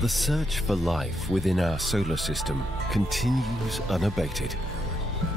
The search for life within our solar system continues unabated.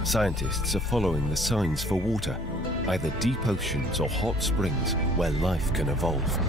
Scientists are following the signs for water, either deep oceans or hot springs where life can evolve.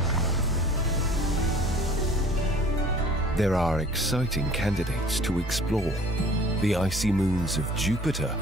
There are exciting candidates to explore. The icy moons of Jupiter,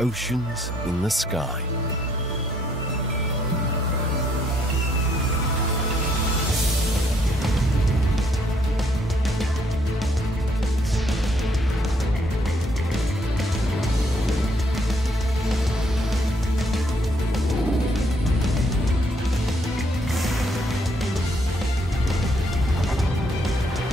oceans in the sky.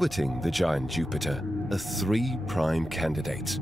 Orbiting the giant Jupiter are three prime candidates.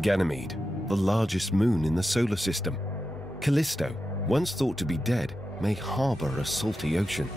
Ganymede, the largest moon in the solar system. Callisto, once thought to be dead, may harbor a salty ocean.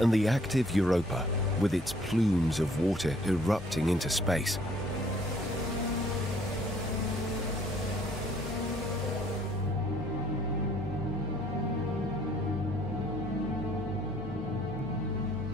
And the active Europa, with its plumes of water erupting into space.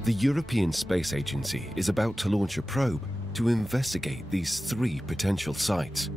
The European Space Agency is about to launch a probe to investigate these three potential sites.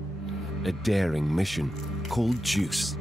A daring mission called JUICE.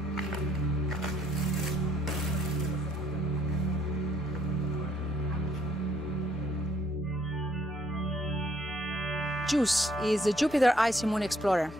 JUICE is a Jupiter Icy Moon Explorer.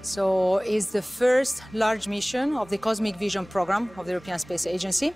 So it's the first large mission of the Cosmic Vision program of the European Space Agency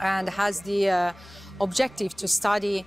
and has the uh, objective to study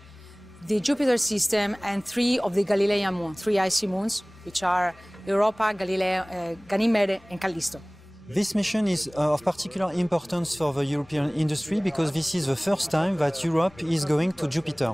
the Jupiter system and three of the Galilean moons, three icy moons, which are Europa, Galileo, uh, Ganymede, and Callisto. This mission is uh, of particular importance for the European industry because this is the first time that Europe is going to Jupiter.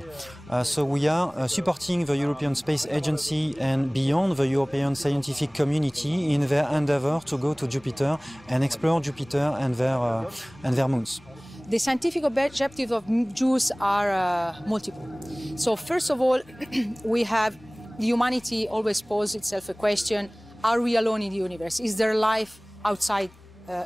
Uh, so we are uh, supporting the European Space Agency and beyond the European scientific community in their endeavor to go to Jupiter and explore Jupiter and their, uh, and their moons. The scientific objectives of JUICE are uh, multiple. So first of all, we have humanity always pose itself a question, are we alone in the universe? Is there life outside uh,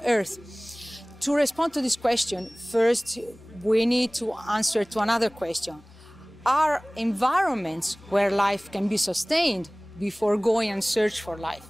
Earth? To respond to this question, first we need to answer to another question. Are environments where life can be sustained before going and search for life?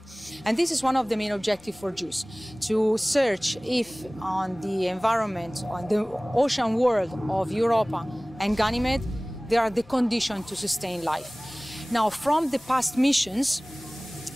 And this is one of the main objectives for JUICE, to search if on the environment, on the ocean world of Europa and Ganymede, there are the conditions to sustain life. Now, from the past missions,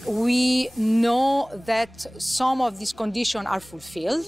we know that some of these conditions are fulfilled,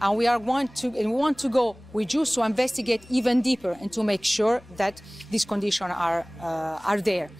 and we are want to and want to go with JUICE to investigate even deeper and to make sure that these conditions are uh, are there.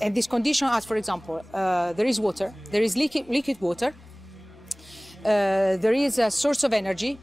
And this condition as, for example, uh, there is water, there is liquid, liquid water, uh, there is a source of energy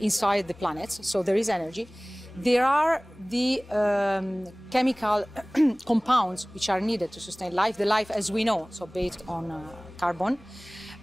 inside the planet, so there is energy. There are the um, chemical compounds which are needed to sustain life, the life as we know, so based on uh, carbon.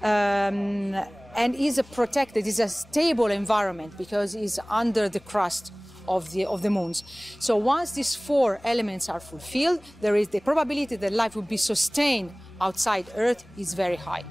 Um, and is a protected, is a stable environment because it's under the crust of the, of the moons. So once these four elements are fulfilled, there is the probability that life will be sustained outside Earth is very high.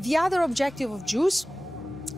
The other objective of JUICE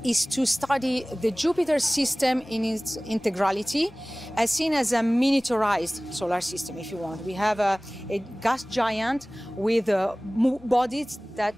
is to study the Jupiter system in its integrality, as seen as a miniaturized solar system, if you want. We have a, a gas giant with uh, bodies that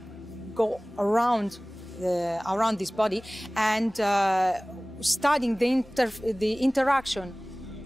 go around the, around this body, and uh, studying the, inter, the interaction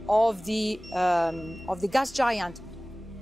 of the, um, of the gas giant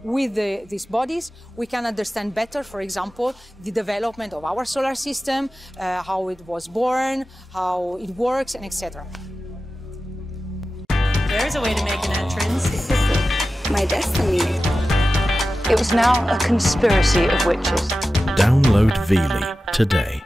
with the, these bodies, we can understand better, for example, the development of our solar system, uh, how it was born, how it works, and etc. There's a way to make an entrance. My destiny. It was now a conspiracy of witches. Download Veely today.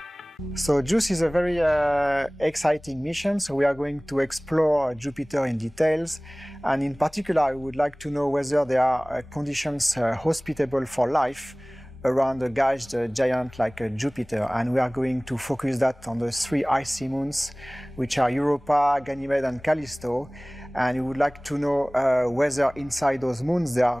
So JUICE is a very uh, exciting mission. So we are going to explore Jupiter in details. And in particular, I would like to know whether there are uh, conditions uh, hospitable for life around a gaseous giant like uh, Jupiter. And we are going to focus that on the three icy moons, which are Europa, Ganymede, and Callisto. And we would like to know uh, whether inside those moons there are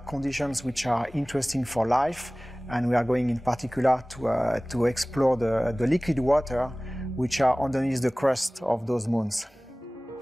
conditions which are interesting for life and we are going in particular to, uh, to explore the, the liquid water which are underneath the crust of those moons.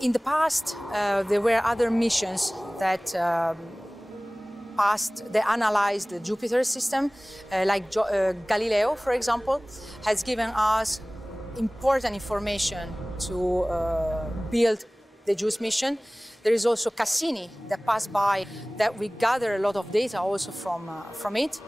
In the past, uh, there were other missions that um, passed, they analyzed the Jupiter system, uh, like jo uh, Galileo, for example, has given us important information to uh, build the JUICE mission. There is also Cassini that passed by that we gather a lot of data also from, uh, from it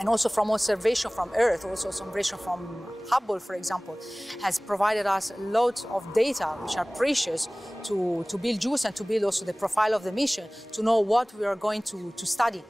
and also from observation from Earth, also observation from Hubble, for example, has provided us loads of data which are precious to, to build JUICE and to build also the profile of the mission, to know what we are going to, to study.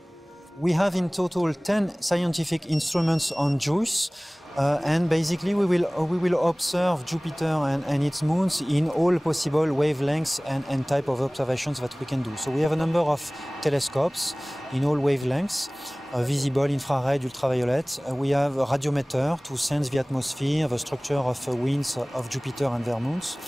We have in total 10 scientific instruments on JUICE. Uh, and basically we will, uh, we will observe Jupiter and, and, its moons in all possible wavelengths and, and type of observations that we can do. So we have a number of telescopes in all wavelengths, uh, visible, infrared, ultraviolet. Uh, we have a radiometer to sense the atmosphere, the structure of uh, winds of Jupiter and their moons.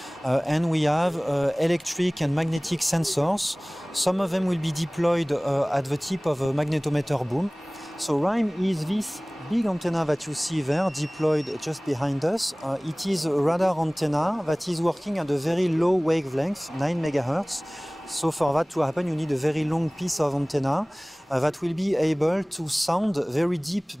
Uh, and we have uh, electric and magnetic sensors. Some of them will be deployed uh, at the tip of a magnetometer boom. So RIME is this big antenna that you see there deployed just behind us. Uh, it is a radar antenna that is working at a very low wavelength, 9 megahertz. So for that to happen, you need a very long piece of antenna uh, that will be able to sound very deep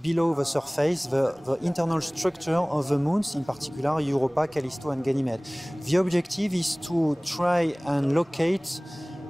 below the surface the, the internal structure of the moons, in particular Europa, Callisto and Ganymede. The objective is to try and locate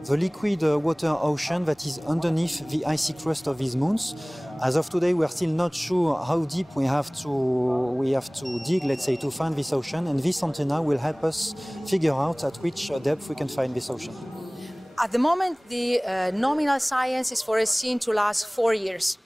the liquid uh, water ocean that is underneath the icy crust of these moons. As of today, we are still not sure how deep we have to we have to dig, let's say, to find this ocean, and this antenna will help us figure out at which depth we can find this ocean. At the moment, the uh, nominal science is foreseen to last four years.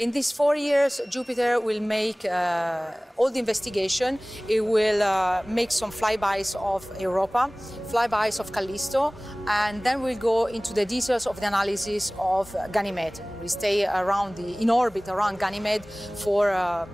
In these four years, Jupiter will make uh, all the investigation. It will uh, make some flybys of Europa, flybys of Callisto, and then we'll go into the details of the analysis of Ganymede. We stay around the, in orbit around Ganymede for uh,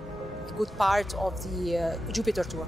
a good part of the uh, Jupiter tour.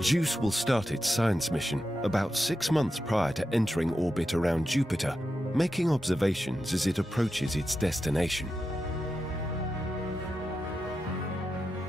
JUICE will start its science mission about six months prior to entering orbit around Jupiter, making observations as it approaches its destination.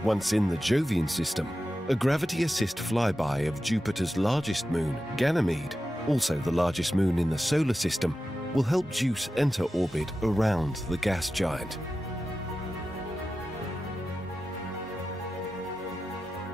Once in the Jovian system, a gravity assist flyby of Jupiter's largest moon, Ganymede, also the largest moon in the solar system, will help JUICE enter orbit around the gas giant.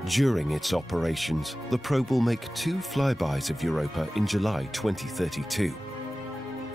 During its operations, the probe will make two flybys of Europa in July 2032.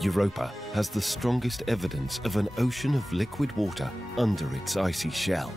Europa has the strongest evidence of an ocean of liquid water under its icy shell.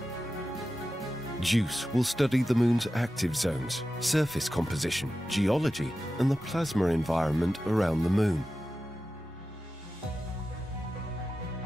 JUICE will study the Moon's active zones, surface composition, geology, and the plasma environment around the Moon.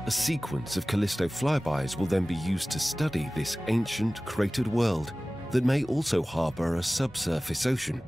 A sequence of Callisto flybys will then be used to study this ancient, cratered world that may also harbour a subsurface ocean,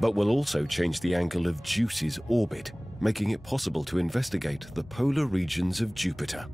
but will also change the angle of JUICE's orbit, making it possible to investigate the polar regions of Jupiter.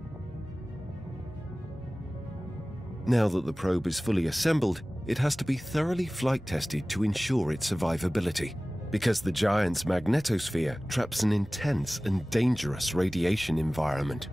Now that the probe is fully assembled, it has to be thoroughly flight tested to ensure its survivability, because the giant's magnetosphere traps an intense and dangerous radiation environment.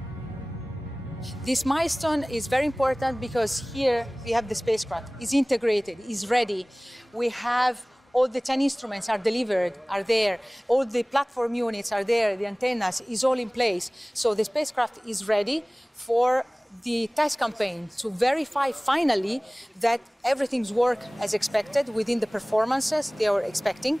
This milestone is very important because here we have the spacecraft. It's integrated, it's ready. We have all the 10 instruments are delivered, are there. All the platform units are there, the antennas is all in place. So the spacecraft is ready for the test campaign to verify finally that everything's work as expected within the performances they were expecting.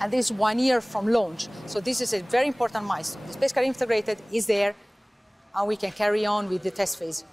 And this is one year from launch. So this is a very important milestone. The spacecraft integrated is there, and we can carry on with the test phase.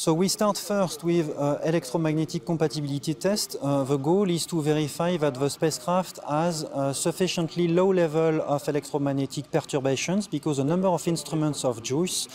So we start first with uh, electromagnetic compatibility test. Uh, the goal is to verify that the spacecraft has a sufficiently low level of electromagnetic perturbations because a number of instruments of JUICE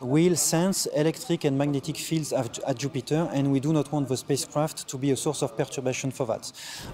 will sense electric and magnetic fields at, at, Jupiter and we do not want the spacecraft to be a source of perturbation for that.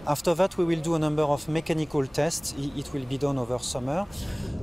After that we will do a number of mechanical tests. It will be done over summer.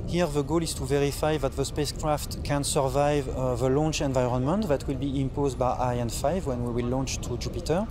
Here the goal is to verify that the spacecraft can survive uh, the launch environment that will be imposed by Ariane 5 when we will launch to Jupiter.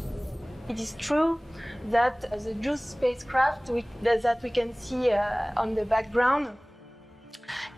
It is true that the JUICE spacecraft we, that we can see uh, on the background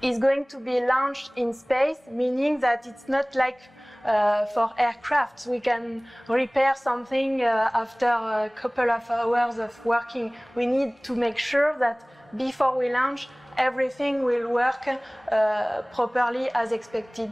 is going to be launched in space, meaning that it's not like uh, for aircraft. We can repair something uh, after a couple of hours of working. We need to make sure that before we launch, everything will work uh, properly as expected.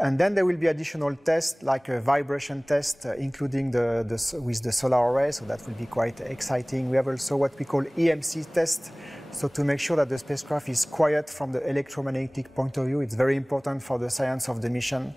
And then there will be additional tests, like a vibration test, uh, including the, the, with the solar array, so that will be quite exciting. We have also what we call EMC test, so to make sure that the spacecraft is quiet from the electromagnetic point of view, it's very important for the science of the mission.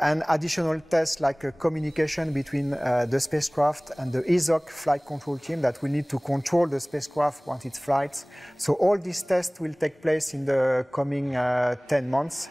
And additional tests like communication between uh, the spacecraft and the ESOC flight control team that will need to control the spacecraft once it flies. So all these tests will take place in the coming uh, 10 months.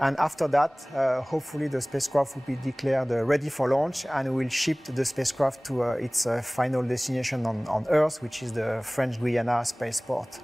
And after that, uh, hopefully the spacecraft will be declared uh, ready for launch and we'll ship the spacecraft to uh, its uh, final destination on, on, Earth, which is the French Guiana spaceport.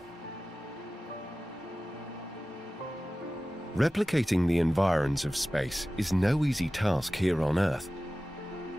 Replicating the environs of space is no easy task here on Earth.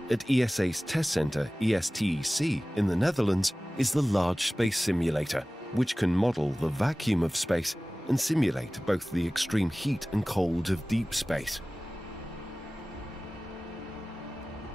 At ESA's test center, ESTEC, in the Netherlands, is the Large Space Simulator, which can model the vacuum of space and simulate both the extreme heat and cold of deep space.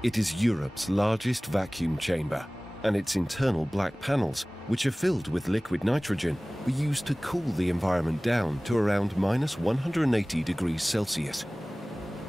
It is Europe's largest vacuum chamber, and its internal black panels, which are filled with liquid nitrogen, were used to cool the environment down to around minus 180 degrees Celsius.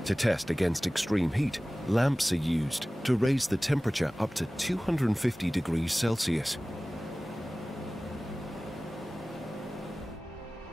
To test against extreme heat, lamps are used to raise the temperature up to 250 degrees Celsius.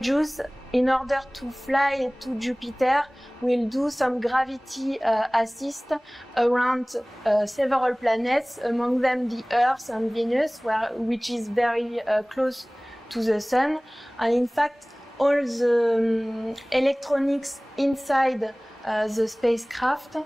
JUICE, in order to fly to Jupiter, will do some gravity uh, assist around uh, several planets, among them the Earth and Venus, where, which is very uh, close to the Sun. And in fact, all the um, electronics inside uh, the spacecraft uh,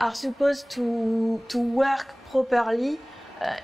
are supposed to, to work properly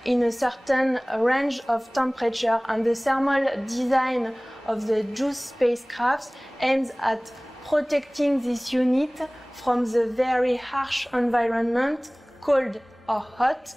in a certain range of temperature and the thermal design of the JUICE spacecraft aims at protecting this unit from the very harsh environment, cold or hot,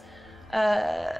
uh,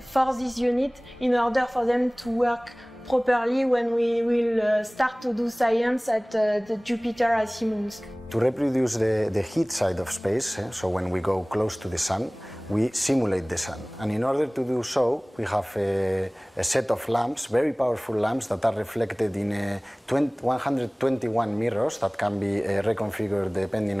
for this unit in order for them to work properly when we will uh, start to do science at uh, the Jupiter moons. To reproduce the, the heat side of space, eh, so when we go close to the sun, we simulate the sun. And in order to do so, we have a, a set of lamps, very powerful lamps that are reflected in 20, 121 mirrors that can be uh, reconfigured depending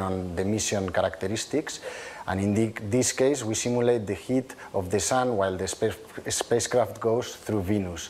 on the mission characteristics. And in the, this case, we simulate the heat of the sun while the space, spacecraft goes through Venus.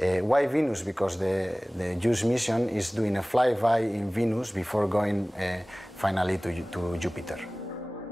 Uh, why Venus? Because the, the JUICE mission is doing a flyby in Venus before going uh, finally to, to Jupiter.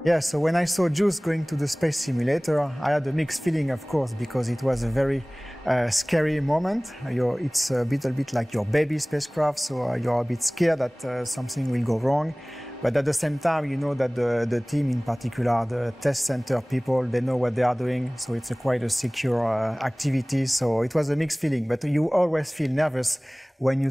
Yeah, so when I saw JUICE going to the space simulator, I had a mixed feeling, of course, because it was a very uh, scary moment. You're, it's a little bit like your baby spacecraft, so uh, you're a bit scared that uh, something will go wrong. But at the same time, you know that the, the team, in particular, the test center people, they know what they are doing, so it's a quite a secure uh, activity. So it was a mixed feeling, but you always feel nervous when you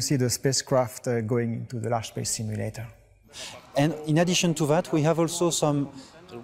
see the spacecraft uh, going into the large space simulator. And in addition to that, we have also some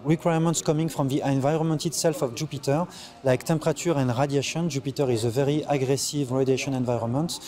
requirements coming from the environment itself of Jupiter, like temperature and radiation. Jupiter is a very aggressive radiation environment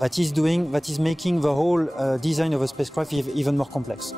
that is doing, that is making the whole uh, design of a spacecraft even more complex.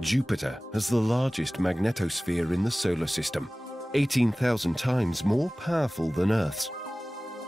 Jupiter has the largest magnetosphere in the solar system, 18,000 times more powerful than Earth's.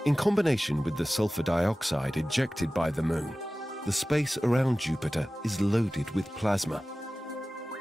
In combination with the sulfur dioxide ejected by the Moon, the space around Jupiter is loaded with plasma.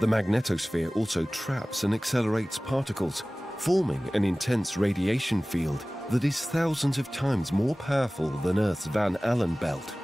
The magnetosphere also traps and accelerates particles, forming an intense radiation field that is thousands of times more powerful than Earth's Van Allen belt.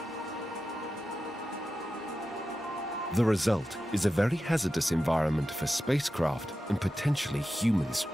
The result is a very hazardous environment for spacecraft and potentially humans.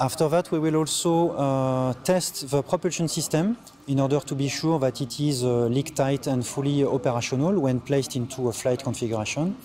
After that, we will also uh, test the propulsion system in order to be sure that it is uh, leak tight and fully operational when placed into a flight configuration.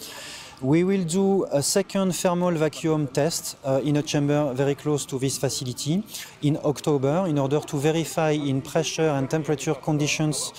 We will do a second thermal vacuum test uh, in a chamber very close to this facility in October in order to verify in pressure and temperature conditions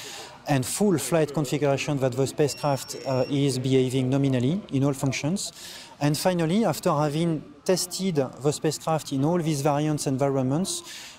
and full flight configuration that the spacecraft uh, is behaving nominally in all functions. And finally, after having tested the spacecraft in all these variants and environments,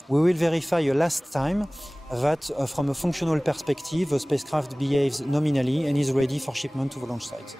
we will verify a last time that uh, from a functional perspective, the spacecraft behaves nominally and is ready for shipment to the launch site.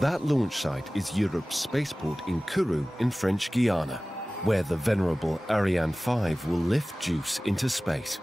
That launch site is Europe's spaceport in Kourou in French Guiana, where the venerable Ariane 5 will lift JUICE into space.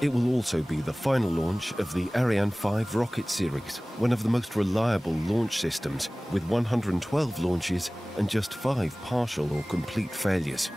It will also be the final launch of the Ariane 5 rocket series, one of the most reliable launch systems, with 112 launches and just five partial or complete failures.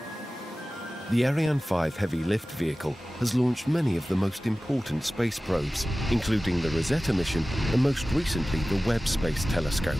The Ariane 5 heavy lift vehicle has launched many of the most important space probes, including the Rosetta mission and most recently the Webb Space Telescope.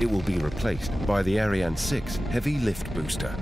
It will be replaced by the Ariane 6 heavy lift booster.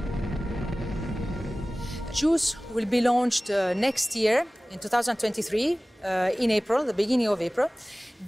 JUICE will be launched uh, next year in 2023 uh, in April, the beginning of April.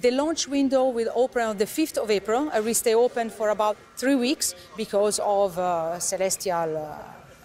The launch window will open on the 5th of April and will stay open for about three weeks because of uh, celestial uh,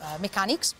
uh, mechanics.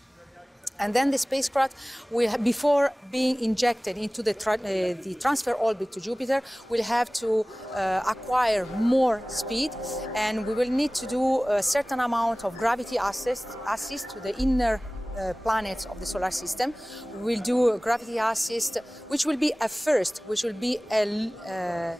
And then the spacecraft, will, before being injected into the, tra uh, the transfer orbit to Jupiter, will have to uh, acquire more speed, and we will need to do a certain amount of gravity assist, assist to the inner uh, planets of the solar system. We will do a gravity assist, which will be a first, which will be a uh,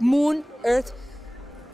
moon, Earth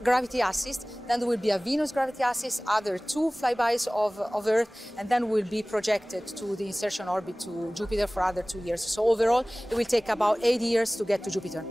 gravity assist, then there will be a Venus gravity assist, other two flybys of, of Earth, and then we'll be projected to the insertion orbit to Jupiter for other two years. So overall, it will take about eight years to get to Jupiter.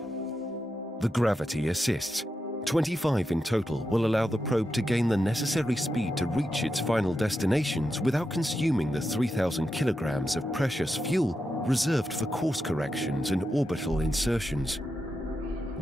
The gravity assists. 25 in total will allow the probe to gain the necessary speed to reach its final destinations without consuming the 3,000 kilograms of precious fuel reserved for course corrections and orbital insertions.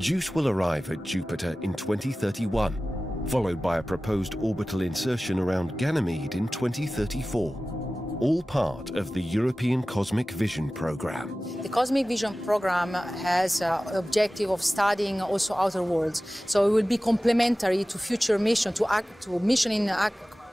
JUICE will arrive at Jupiter in 2031, followed by a proposed orbital insertion around Ganymede in 2034, all part of the European Cosmic Vision Programme. The Cosmic Vision Program has uh, objective of studying also outer worlds, so it will be complementary to future mission, to, act, to mission in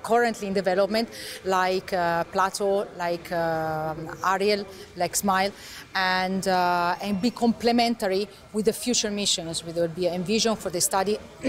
currently in development, like uh, Plato, like uh, Ariel, like Smile, and, uh, and be complementary with the future missions. There will be Envision for the study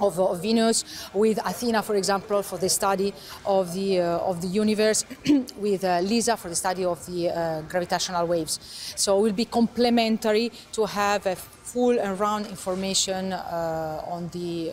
of, of, Venus, with Athena, for example, for the study of the, uh, of the universe, with uh, LISA for the study of the uh, gravitational waves. So it will be complementary to have a full and round information on the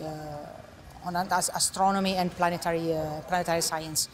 on astronomy and planetary, uh, planetary science.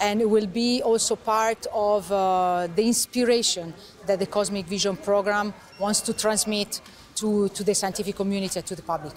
And it will be also part of uh, the inspiration that the Cosmic Vision program wants to transmit to, to the scientific community and to the public.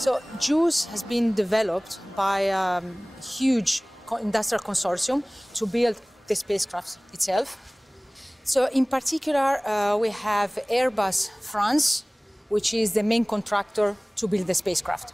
So JUICE has been developed by a um, huge industrial consortium to build the spacecraft itself. So in particular, uh, we have Airbus France, which is the main contractor to build the spacecraft,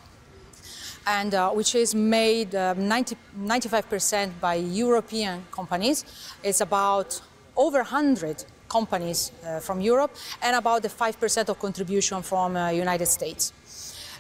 and uh, which is made uh, 90, 95% by European companies. It's about over 100 companies uh, from Europe and about the 5% of contribution from uh, United States.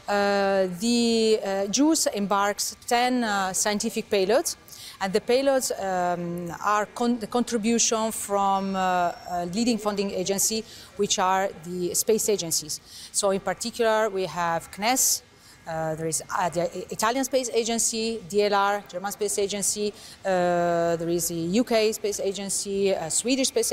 Uh, the uh, JUICE embarks 10 uh, scientific payloads and the payloads um, are con the contribution from uh, leading funding agency, which are the space agencies. So in particular, we have CNES, uh, there is uh, the Italian Space Agency, DLR, German Space Agency, uh, there is the UK Space Agency, Swedish Space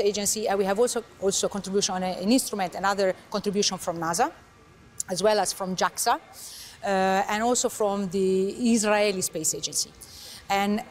Agency, and we have also also contribution, on an instrument, another contribution from NASA. as well as from JAXA, uh, and also from the Israeli Space Agency. And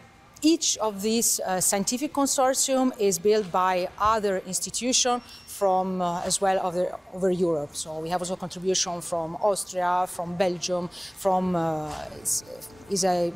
each of these uh, scientific consortium is built by other institutions from uh, as well over, over Europe. So we have also contribution from Austria, from Belgium, from uh, is, is a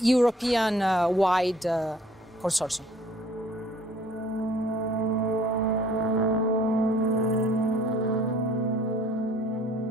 European-wide uh, consortium.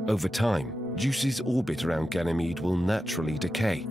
Over time, JUICE's orbit around Ganymede will naturally decay.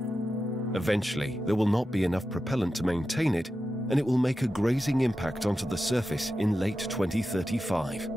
Eventually, there will not be enough propellant to maintain it, and it will make a grazing impact onto the surface in late 2035.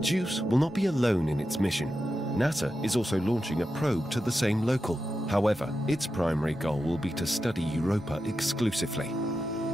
JUICE will not be alone in its mission. NASA is also launching a probe to the same local. However, its primary goal will be to study Europa exclusively.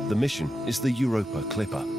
The mission is the Europa Clipper.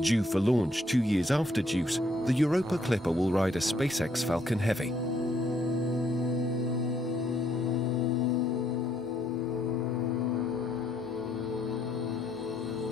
Due for launch two years after JUICE, the Europa Clipper will ride a SpaceX Falcon Heavy.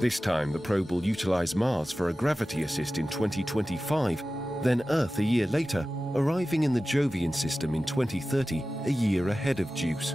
This time, the probe will utilize Mars for a gravity assist in 2025, then Earth a year later, arriving in the Jovian system in 2030, a year ahead of JUICE.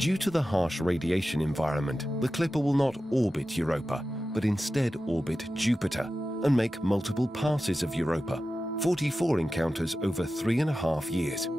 Due to the harsh radiation environment, the Clipper will not orbit Europa, but instead orbit Jupiter and make multiple passes of Europa, 44 encounters over three and a half years.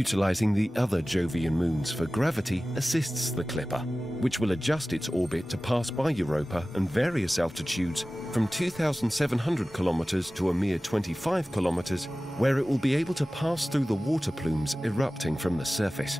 Utilizing the other Jovian moons for gravity assists the Clipper, which will adjust its orbit to pass by Europa and various altitudes from 2,700 kilometers to a mere 25 kilometers, where it will be able to pass through the water plumes erupting from the surface.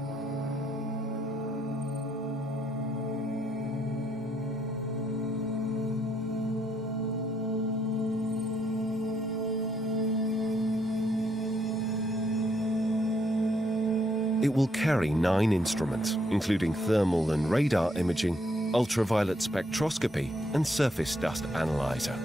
Carry nine instruments, including thermal and radar imaging, ultraviolet spectroscopy, and surface dust analyzer.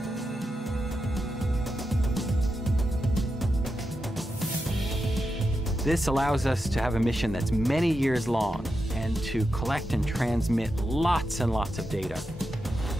This allows us to have a mission that's many years long and to collect and transmit lots and lots of data.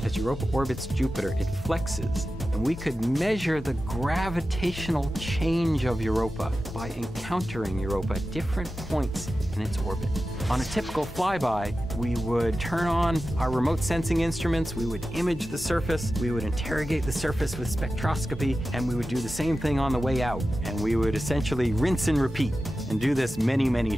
As Europa orbits Jupiter, it flexes and we could measure the gravitational change of Europa by encountering Europa at different points in its orbit. On a typical flyby, we would turn on our remote sensing instruments, we would image the surface, we would interrogate the surface with spectroscopy, and we would do the same thing on the way out. And we would essentially rinse and repeat and do this many, many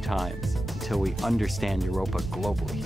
times until we understand Europa globally.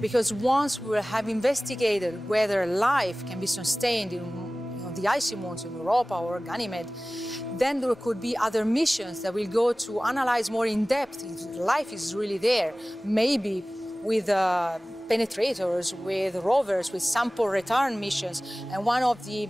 Because once we have investigated whether life can be sustained in you know, the icy moons in Europa or Ganymede, then there could be other missions that will go to analyze more in depth if life is really there, maybe with uh, penetrators, with rovers, with sample return missions. And one of the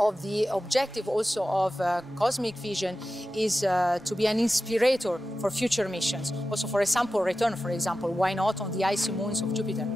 of the objective also of uh, Cosmic Vision is uh, to be an inspirator for future missions. Also for a sample return, for example, why not on the icy moons of Jupiter?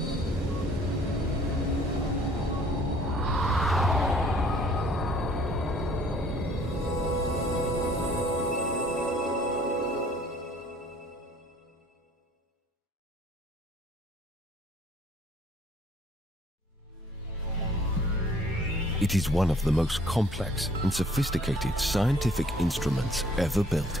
It is one of the most complex and sophisticated scientific instruments ever built.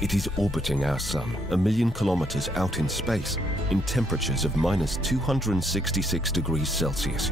It is orbiting our Sun a million kilometers out in space in temperatures of minus 266 degrees Celsius.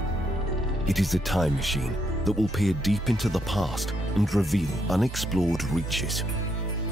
It is a time machine that will peer deep into the past and reveal unexplored reaches.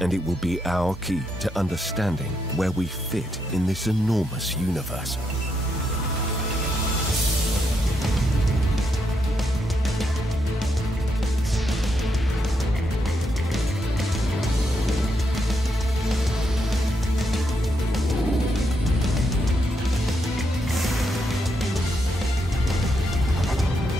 And it will be our key to understanding where we fit in this enormous universe.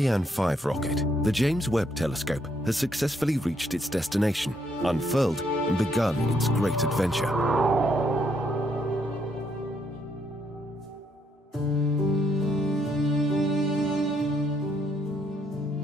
Ariane 5 rocket, the James Webb Telescope has successfully reached its destination, unfurled, and begun its great adventure.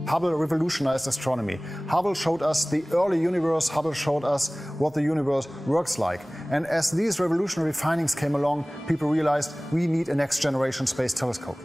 Hubble revolutionized astronomy. Hubble showed us the early universe, Hubble showed us what the universe works like. And as these revolutionary findings came along, people realized we need a next generation space telescope.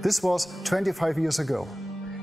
This was 25 years ago.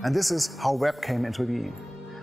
And this is how Webb came into being.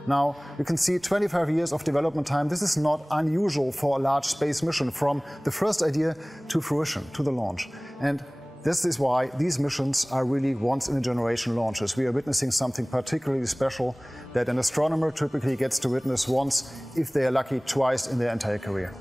Now, you can see 25 years of development time. This is not unusual for a large space mission from the first idea to fruition, to the launch. And this is why these missions are really once-in-a-generation launches. We are witnessing something particularly special that an astronomer typically gets to witness once, if they are lucky, twice in their entire career.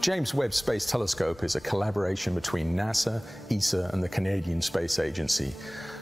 James Webb Space Telescope is a collaboration between NASA, ESA and the Canadian Space Agency.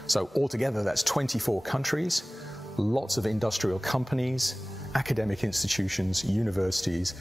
So altogether that's 24 countries, lots of industrial companies, academic institutions, universities,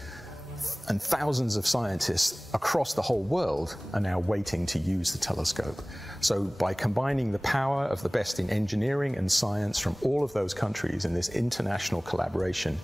and thousands of scientists across the whole world are now waiting to use the telescope. So by combining the power of the best in engineering and science from all of those countries in this international collaboration,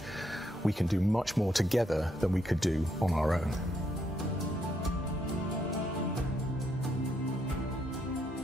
we can do much more together than we could do on our own.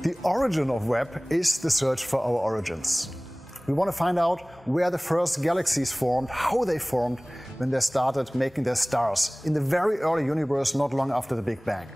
The origin of Webb is the search for our origins. We want to find out where the first galaxies formed, how they formed, when they started making their stars in the very early universe not long after the Big Bang.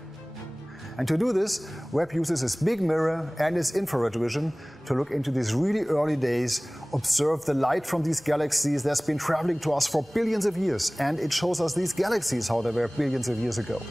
And to do this, Webb uses its big mirror and its infrared vision to look into these really early days, observe the light from these galaxies that's been traveling to us for billions of years, and it shows us these galaxies how they were billions of years ago.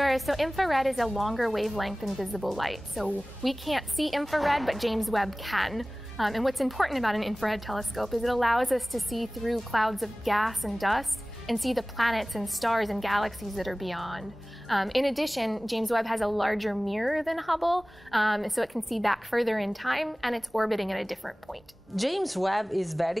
Sure, so infrared is a longer wavelength than visible light. So we can't see infrared, but James Webb can. Um, and what's important about an infrared telescope is it allows us to see through clouds of gas and dust and see the planets and stars and galaxies that are beyond. Um, in addition, James Webb has a larger mirror than Hubble, um, so it can see back further in time, and it's orbiting at a different point. James Webb is very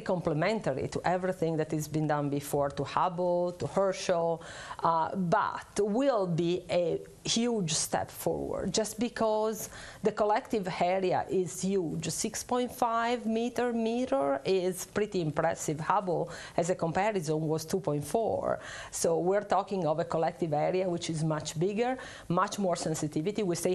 complementary to everything that has been done before, to Hubble, to Herschel, uh, but will be a huge step forward just because the collective area is huge. 6.5 meter meter is pretty impressive. Hubble, as a comparison, was 2.4. So we're talking of a collective area which is much bigger, much more sensitivity. We say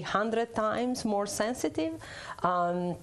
100 times more sensitive. Um,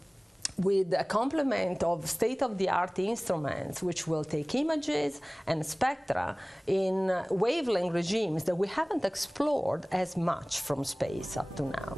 with a complement of state-of-the-art instruments which will take images and spectra in wavelength regimes that we haven't explored as much from space up to now.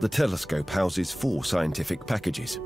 The telescope houses four scientific packages.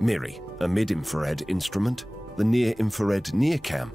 MIRI, a mid-infrared instrument, the near-infrared NIRCam,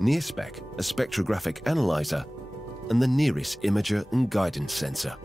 NIRSpec, a spectrographic analyzer, and the nearest imager and guidance sensor.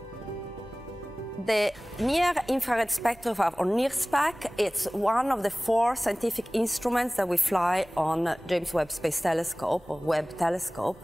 The Near Infrared Spectrograph, or NIRSpec, it's one of the four scientific instruments that we fly on James Webb Space Telescope, or Webb Telescope.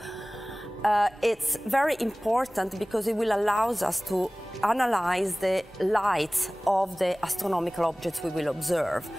Uh, it's very important because it will allow us to analyze the light of the astronomical objects we will observe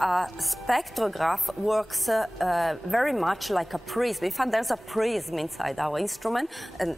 a spectrograph works uh, uh, very much like a prism. In fact, there's a prism inside our instrument and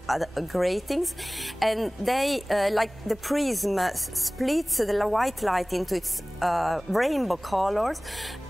gratings, and they, uh, like the prism, uh, splits the white light into its uh, rainbow colors.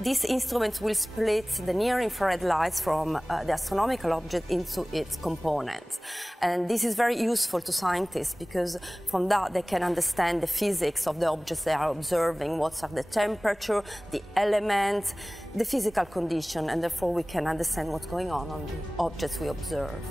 These instruments will split the near-infrared lights from uh, the astronomical object into its components. And this is very useful to scientists because from that they can understand the physics of the objects they are observing, what are the temperature, the elements, the physical condition, and therefore we can understand what's going on on the objects we observe.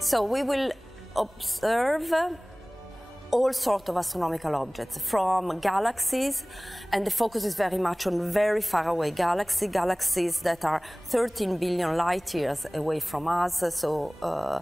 So we will observe all sorts of astronomical objects, from galaxies, and the focus is very much on very far away galaxies, galaxies that are 13 billion light years away from us, so uh,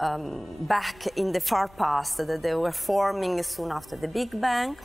um, back in the far past, that they were forming soon after the Big Bang,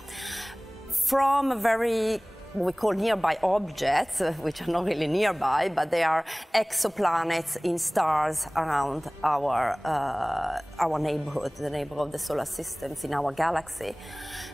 from a very we call nearby objects, which are not really nearby, but they are exoplanets in stars around our, uh, our neighborhood, the neighborhood of the solar systems in our galaxy.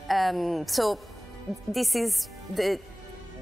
Um, so this is the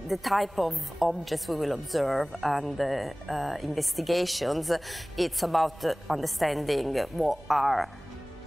the type of objects we will observe and uh, uh, investigations, it's about uh, understanding what are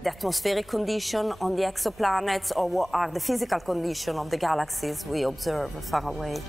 the atmospheric condition on the exoplanets or what are the physical condition of the galaxies we observe far away.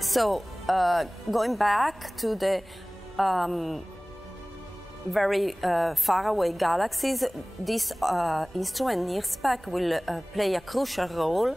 So uh, going back to the um, very uh, far away galaxies, this uh, instrument NIRSPEC will uh, play a crucial role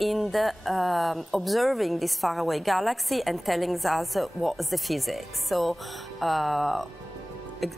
in the, um, observing this far away galaxy and telling us what is the physics. So uh,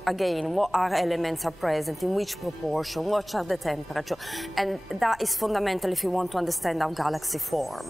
again, what are elements are present, in which proportion, what are the temperature, and that is fundamental if you want to understand how galaxies form,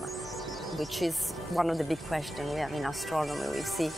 which is one of the big questions we have in astronomy. We see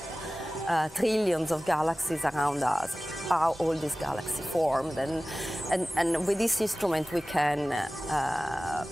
uh, trillions of galaxies around us, how all these galaxies formed. And, and, and with this instrument, we can uh,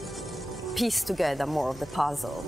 piece together more of the puzzle.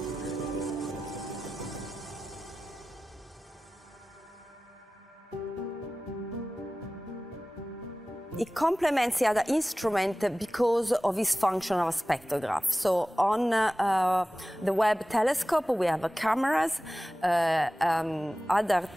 It complements the other instrument because of its function of a spectrograph. So on uh, the Webb telescope, we have cameras, uh, um, other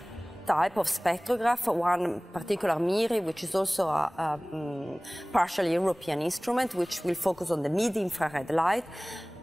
type of spectrograph, one particular MIRI, which is also a, a um, partially European instrument, which will focus on the mid-infrared light.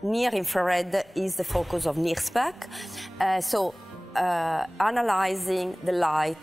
Near-infrared is the focus of NIRSPEC. Uh, so uh, analyzing the light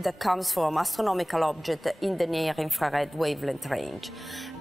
that comes from astronomical object in the near-infrared wavelength range.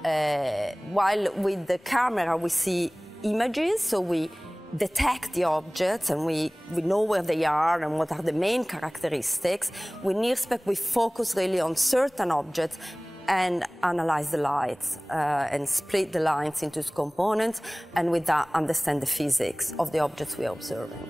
Uh, while with the camera we see images, so we detect the objects and we, we know where they are and what are the main characteristics. With NIRSPEC, we focus really on certain objects and analyze the lights uh, and split the lines into its components and with that understand the physics of the objects we are observing.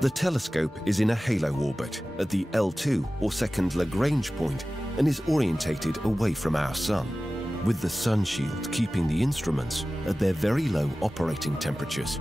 The telescope is in a halo orbit at the L2 or second Lagrange point and is orientated away from our Sun with the sun shield keeping the instruments at their very low operating temperatures.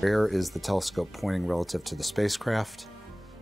Where is the telescope pointing relative to the spacecraft?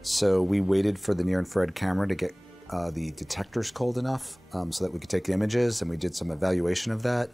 So we waited for the near-infrared camera to get uh, the detectors cold enough um, so that we could take images, and we did some evaluation of that.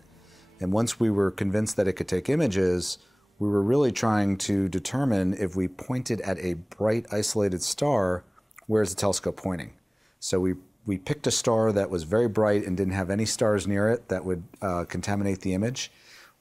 And once we were convinced that it could take images, we were really trying to determine if we pointed at a bright isolated star, where is the telescope pointing? So we we picked a star that was very bright and didn't have any stars near it that would uh, contaminate the image.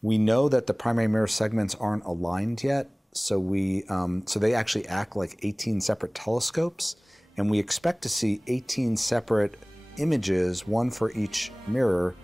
We know that the primary mirror segments aren't aligned yet, so we um, so they actually act like 18 separate telescopes, and we expect to see 18 separate images, one for each mirror,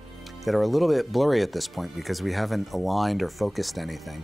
that are a little bit blurry at this point because we haven't aligned or focused anything.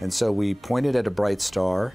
And so we pointed at a bright star,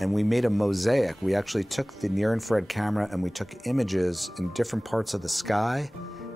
and we made a mosaic. We actually took the near infrared camera and we took images in different parts of the sky.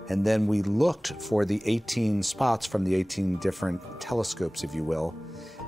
And then we looked for the 18 spots from the 18 different telescopes, if you will.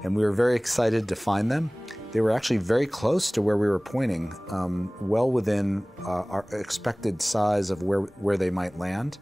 And we were very excited to find them. They were actually very close to where we were pointing, um, well within uh, our expected size of where, where they might land.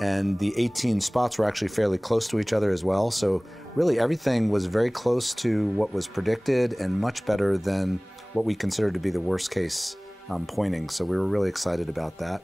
And the 18 spots were actually fairly close to each other as well. So really everything was very close to what was predicted and much better than what we considered to be the worst case um, pointing. So we were really excited about that.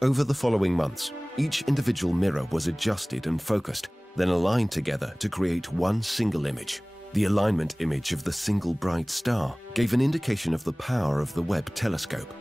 Over the following months, each individual mirror was adjusted and focused, then aligned together to create one single image. The alignment image of the single bright star gave an indication of the power of the Webb telescope.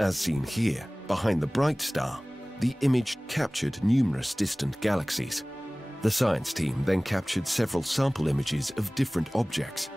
As seen here, behind the bright star, the image captured numerous distant galaxies, the science team then captured several sample images of different objects.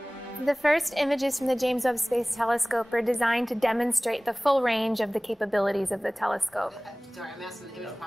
The first images from the James Webb Space Telescope are designed to demonstrate the full range of the capabilities of the telescope.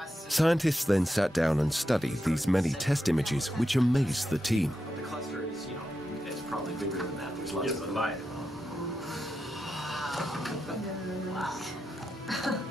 Scientists then sat down and studied these many test images which amazed the team. The cluster is, you know, it's probably bigger than that. There's lots of light.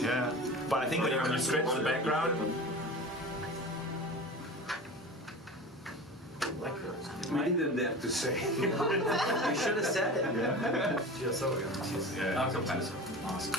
Yeah. yeah. But I think when you stretch the background, we didn't dare to say. you should have said it. Yeah. GSO, yeah. I'll come back. Awesome.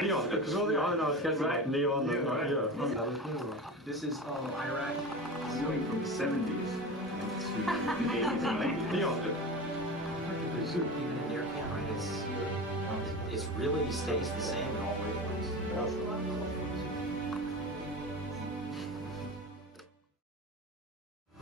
Neon, because all the other notes get right. neon. Right. Yeah. This is um, Iraq moving from the 70s into the 80s and 90s. Neon. It really stays the same in all wavelengths.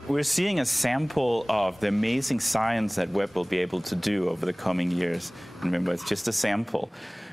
We're seeing a sample of the amazing science that Webb will be able to do over the coming years. Remember, it's just a sample.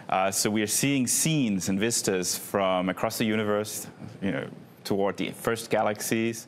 Uh, so we are seeing scenes and vistas from across the universe, you know, toward the first galaxies,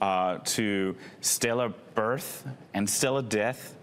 uh, to stellar birth and stellar death.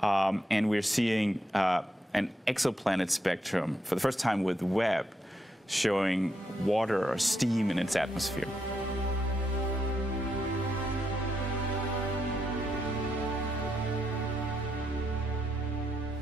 Um, and we're seeing uh, an exoplanet spectrum for the first time with Webb showing water or steam in its atmosphere.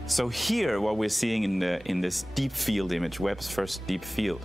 So here, what we're seeing in, the, in this deep field image, Webb's first deep field,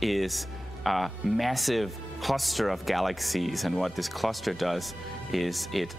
is a massive cluster of galaxies. And what this cluster does is it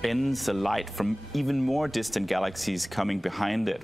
bends the light from even more distant galaxies coming behind it.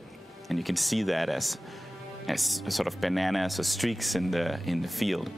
And you can see that as, as sort of bananas or streaks in the, in the field.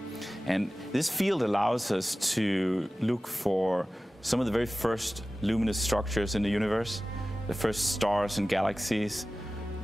And this field allows us to look for some of the very first luminous structures in the universe the first stars and galaxies.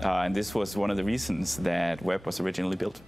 Uh, and this was one of the reasons that Webb was originally built.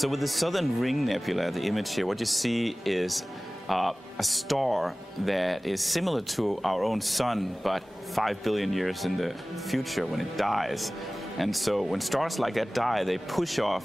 So with the Southern Ring Nebula, the image here, what you see is uh, a star that is similar to our own sun, but five billion years in the future when it dies. And so when stars like that die, they push off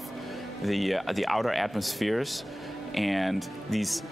the, uh, the outer atmospheres, and these,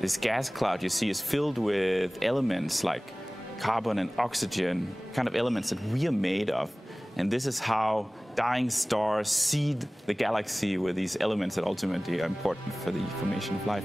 this gas cloud you see is filled with elements like carbon and oxygen, kind of elements that we are made of. And this is how dying stars seed the galaxy with these elements that ultimately are important for the formation of life.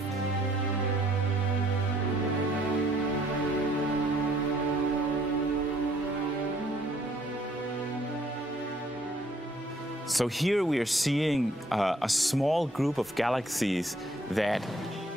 So here we are seeing uh, a small group of galaxies that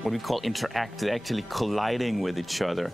what we call interact, they're actually colliding with each other.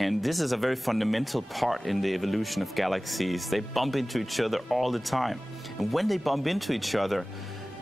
And this is a very fundamental part in the evolution of galaxies. They bump into each other all the time. And when they bump into each other,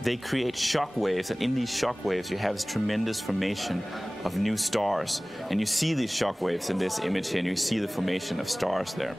they create shock waves. And in these shock waves, you have this tremendous formation of new stars. And you see these shock waves in this image here, and you see the formation of stars there.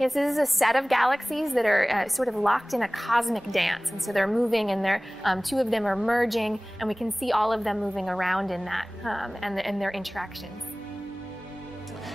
Yes, this is a set of galaxies that are uh, sort of locked in a cosmic dance. And so they're moving and they're, um, two of them are merging and we can see all of them moving around in that um, and, the, and their interactions.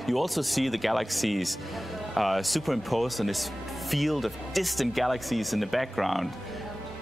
You also see the galaxies uh, superimposed on this field of distant galaxies in the background.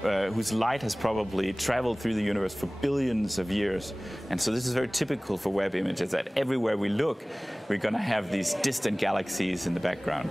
Uh, whose light has probably traveled through the universe for billions of years. And so this is very typical for Webb images, that everywhere we look, we're going to have these distant galaxies in the background.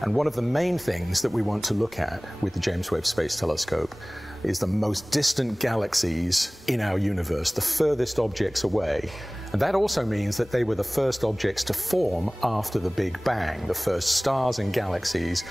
And one of the main things that we want to look at with the James Webb Space Telescope is the most distant galaxies in our universe, the furthest objects away. And that also means that they were the first objects to form after the Big Bang, the first stars and galaxies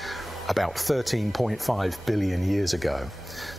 about 13.5 billion years ago.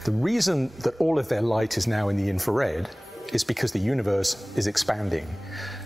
The reason that all of their light is now in the infrared is because the universe is expanding.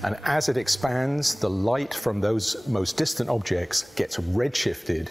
And as it expands, the light from those most distant objects gets redshifted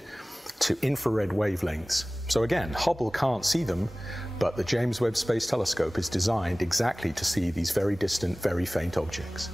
to infrared wavelengths. So again, Hubble can't see them, but the James Webb Space Telescope is designed exactly to see these very distant, very faint objects.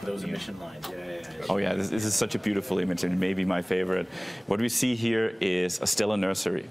Those emission lines, yeah, yeah, yeah. Oh yeah, this, this, is such a beautiful image and maybe my favorite. What we see here is a stellar nursery,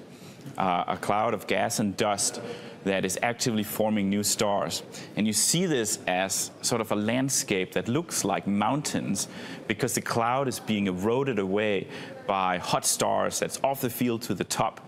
uh, a cloud of gas and dust that is actively forming new stars. And you see this as sort of a landscape that looks like mountains because the cloud is being eroded away by hot stars that's off the field to the top.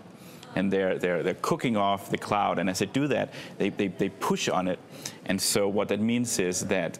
And they're, they're, they're cooking off the cloud. And as they do that, they, they, they push on it. And so what that means is that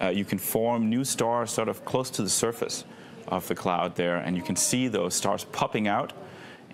uh, you can form new stars sort of close to the surface of the cloud there, and you can see those stars popping out,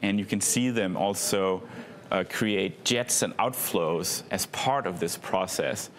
and you can see them also uh, create jets and outflows as part of this process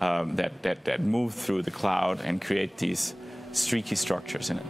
um, that, that, that move through the cloud and create these streaky structures in it.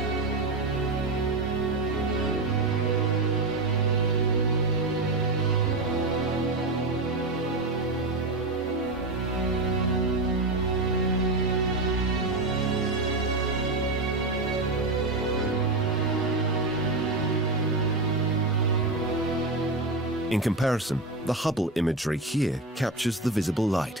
In comparison, the Hubble imagery here captures the visible light.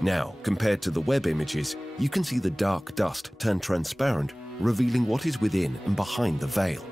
Now, compared to the Webb images, you can see the dark dust turn transparent, revealing what is within and behind the veil.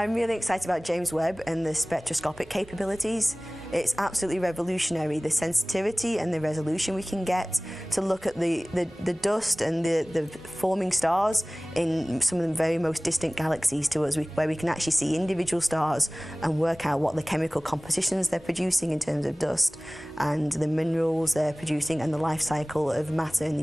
I'm really excited about James Webb and the spectroscopic capabilities. It's absolutely revolutionary, the sensitivity and the resolution we can get to look at the, the, the dust and the, the forming stars in some of the very most distant galaxies to us, where we can actually see individual stars and work out what the chemical compositions they're producing in terms of dust and the minerals they're producing and the life cycle of matter in the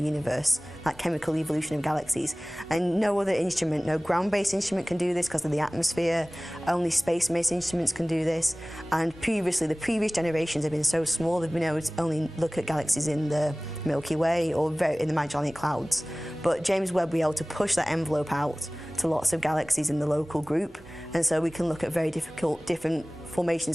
universe, that chemical evolution of galaxies. And no other instrument, no ground-based instrument can do this because of the atmosphere, only space-based instruments can do this. And previously, the previous generations have been so small, they've been able to only look at galaxies in the Milky Way or very, in the Magellanic Clouds. But James Webb will be able to push that envelope out to lots of galaxies in the local group, and so we can look at very difficult, different formation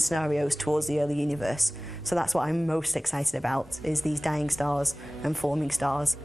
scenarios towards the early universe. So that's what I'm most excited about, is these dying stars and forming stars.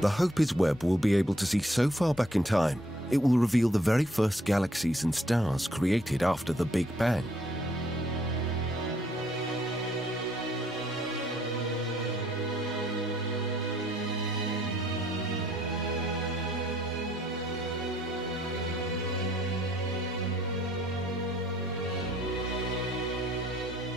The hope is Webb will be able to see so far back in time, it will reveal the very first galaxies and stars created after the Big Bang.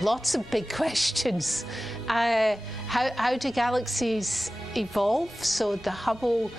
Lots of big questions. Uh, how, how do galaxies evolve? So the Hubble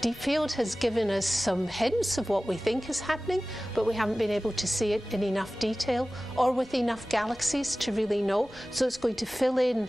Deep Field has given us some hints of what we think is happening, but we haven't been able to see it in enough detail or with enough galaxies to really know. So it's going to fill in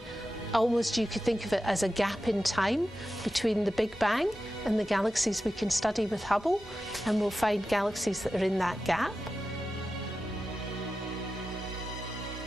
almost you could think of it as a gap in time between the Big Bang and the galaxies we can study with Hubble, and we'll find galaxies that are in that gap.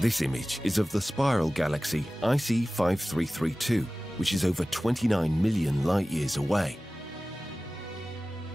This image is of the spiral galaxy IC 5332, which is over 29 million light years away.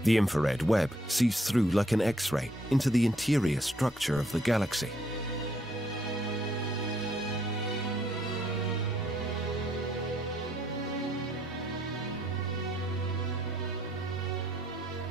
The infrared Webb sees through like an X-ray into the interior structure of the galaxy.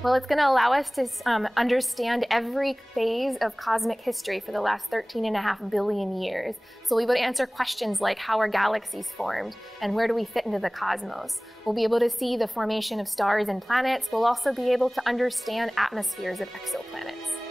Well, it's going to allow us to um, understand every phase of cosmic history for the last 13 and a half billion years. So able to answer questions like how are galaxies formed and where do we fit into the cosmos. We'll be able to see the formation of stars and planets. We'll also be able to understand atmospheres of exoplanets.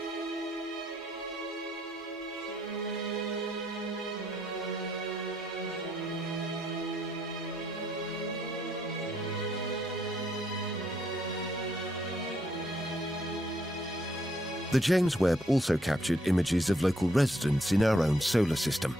The James Webb also captured images of local residents in our own solar system.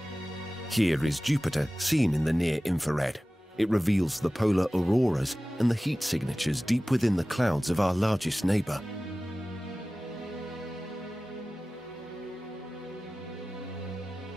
Here is Jupiter seen in the near infrared. It reveals the polar auroras and the heat signatures deep within the clouds of our largest neighbor.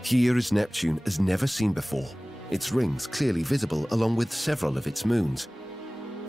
Here is Neptune as never seen before, its rings clearly visible along with several of its moons.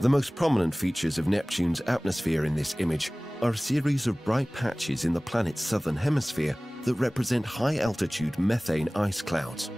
The most prominent features of Neptune's atmosphere in this image are a series of bright patches in the planet's southern hemisphere that represent high-altitude methane ice clouds.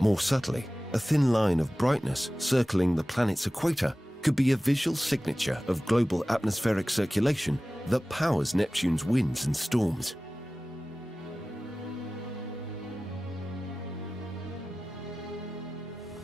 More subtly, a thin line of brightness circling the planet's equator could be a visual signature of global atmospheric circulation that powers Neptune's winds and storms.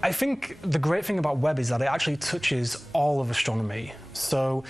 I think the great thing about Webb is that it actually touches all of astronomy. So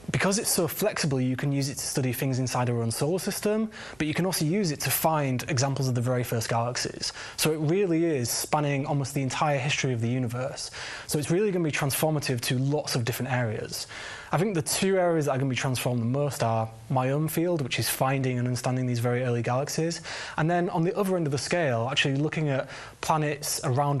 because it's so flexible, you can use it to study things inside our own solar system, but you can also use it to find examples of the very first galaxies. So it really is spanning almost the entire history of the universe. So it's really going to be transformative to lots of different areas. I think the two areas that are going to be transformed the most are my own field, which is finding and understanding these very early galaxies, and then on the other end of the scale, actually looking at planets around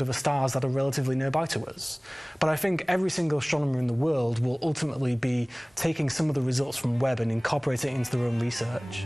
other stars that are relatively nearby to us. But I think every single astronomer in the world will ultimately be taking taking some of the results from Webb and incorporating it into their own research.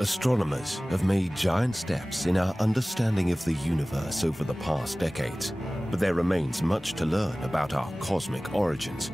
Astronomers have made giant steps in our understanding of the universe over the past decades, but there remains much to learn about our cosmic origins,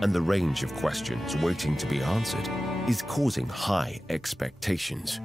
and the range of questions waiting to be answered is causing high expectations.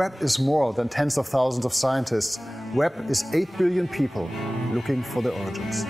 Webb is more than tens of thousands of scientists. Webb is 8 billion people looking for the origins.